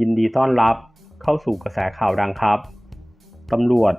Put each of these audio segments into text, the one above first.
ยินดีต้อนรับเข้าสู่กระแสข่าวดังครับ ตำรวจ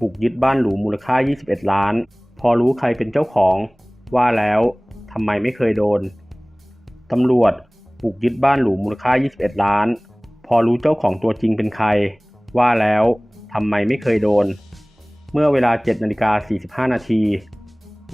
บุกยึดบ้านหรูมูลค่า 21 ล้าน พอรู้ใครเป็นเจ้าของ ว่าแล้วทำไมไม่เคยโดน ตำรวจบุกยึดบ้านหรูมูลค่า 21 ล้าน พอรู้เจ้าของตัวจริงเป็นใคร ว่าแล้วทำไมไม่เคยโดน เมื่อเวลา7นาฬิกา45 นาที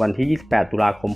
วันที่ 28 ตุลาคม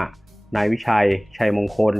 65 นายวิชัย ชัยมงคล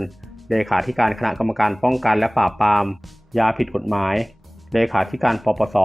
เลขาธิการคณะกรรมการป้องกันและปราบปราม ยาผิดกฎหมาย เลขาธิการปปส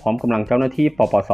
พร้อมกำลังเจ้าหน้าที่ปปส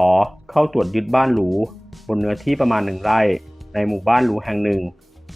เข้าตรวจยึดบ้านหรู บนเนื้อที่ประมาณหนึ่งไร่ ในหมู่บ้านหรูแห่งหนึ่ง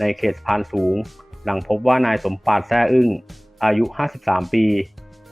ในเขตพานสูง หลังพบว่านายสมปาดแซ่อึ้ง อายุ 53 ปี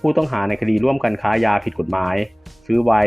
ผู้ต้องหาในคดีร่วมกันค้ายาผิดกฎหมาย ซื้อไว้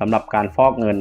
สำหรับการฟอกเงิน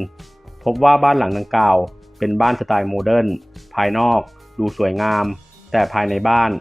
พบว่าบ้านหลังดังกล่าว เป็นบ้านสไตล์โมเดิร์นภายนอก ดูสวยงาม แต่ภายในบ้าน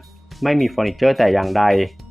ไม่มีเฟอร์นิเจอร์แต่อย่างใด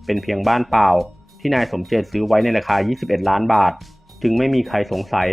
เป็นเพียงบ้านเปล่า ที่นายสมเจตซื้อไว้ในราคา 21 ล้านบาท จึงไม่มีใครสงสัย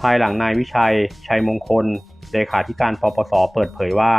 ภายหลังนายวิชัย ชัยมงคลเลขาธิการปปส เปิดเผยว่า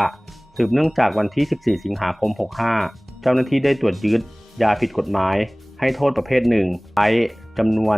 สืบเนื่องจากวันที่ 14 สิงหาคม 65 เจ้าหน้าที่ได้ตรวจยึดยาผิดกฎหมาย ให้โทษประเภทหนึ่งไอซ์จำนวน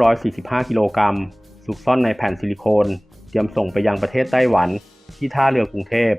945 กิโลกรัมซุกซ่อนในแผ่นซิลิโคน เตรียมส่งไปยังประเทศไต้หวันที่ท่าเรือกรุงเทพ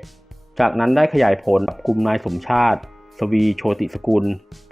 จากนั้นได้ขยายผลจับกลุ่มนายสมชาติ สวีโชติสกุล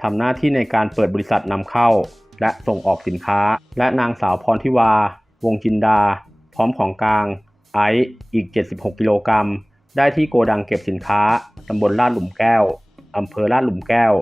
ทำหน้าที่ในการเปิดบริษัทนำเข้า และส่งออกสินค้า และนางสาวพรทิวา วงจินดา พร้อมของกลาง ไอซ์อีก 76 กิโลกรัม ได้ที่โกดังเก็บสินค้าตำบลลาดหลุมแก้วอำเภอลาดหลุมแก้ว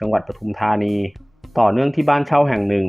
จังหวัดปทุมธานี ต่อเนื่องที่บ้านเช่าแห่งหนึ่ง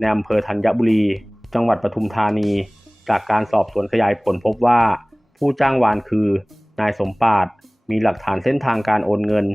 ในอำเภอธัญบุรี จังหวัดปทุมธานี จากการสอบสวนขยายผลพบว่า ผู้จ้างวานคือนายสมปาดมีหลักฐานเส้นทางการโอนเงิน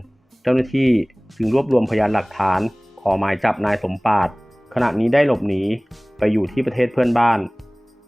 เจ้าหน้าที่จึงรวบรวมพยานหลักฐาน ขอหมายจับนายสมปาดขณะนี้ได้หลบหนีไปอยู่ที่ประเทศเพื่อนบ้าน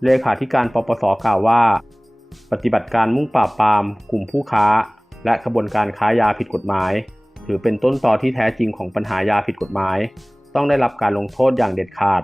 เลขาธิการปปสกล่าวว่า ปฏิบัติการมุ่งปราบปราม กลุ่มผู้ค้า และขบวนการค้ายาผิดกฎหมาย ถือเป็นต้นตอที่แท้จริงของปัญหายาผิดกฎหมาย ต้องได้รับการลงโทษอย่างเด็ดขาด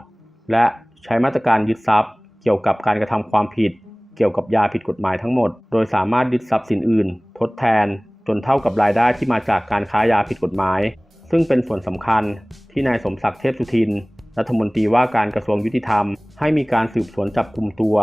และใช้มาตรการยึดทรัพย์ เกี่ยวกับการกระทำความผิด เกี่ยวกับยาผิดกฎหมายทั้งหมด โดยสามารถยึดทรัพย์สินอื่น ทดแทน จนเท่ากับรายได้ที่มาจากการค้ายาผิดกฎหมาย ซึ่งเป็นส่วนสำคัญที่นายสมศักดิ์เทพสุทิน รัฐมนตรีว่าการกระทรวงยุติธรรม ให้มีการสืบสวนจับกลุ่มตัว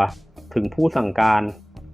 ถึงผู้สั่งการ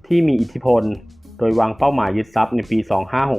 ที่มีอิทธิพล โดยวางเป้าหมายยึดทรัพย์ในปี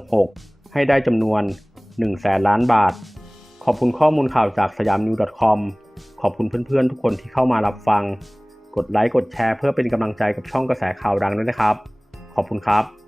2566 ให้ได้จำนวน 1 แสนล้านบาท ขอบคุณข้อมูลข่าวจากสยามนิว .com ขอบคุณเพื่อนๆ ทุกคนที่เข้ามารับฟัง กดไลค์กดแชร์เพื่อเป็นกำลังใจกับช่องกระแสข่าวดังด้วยนะครับ ขอบคุณครับ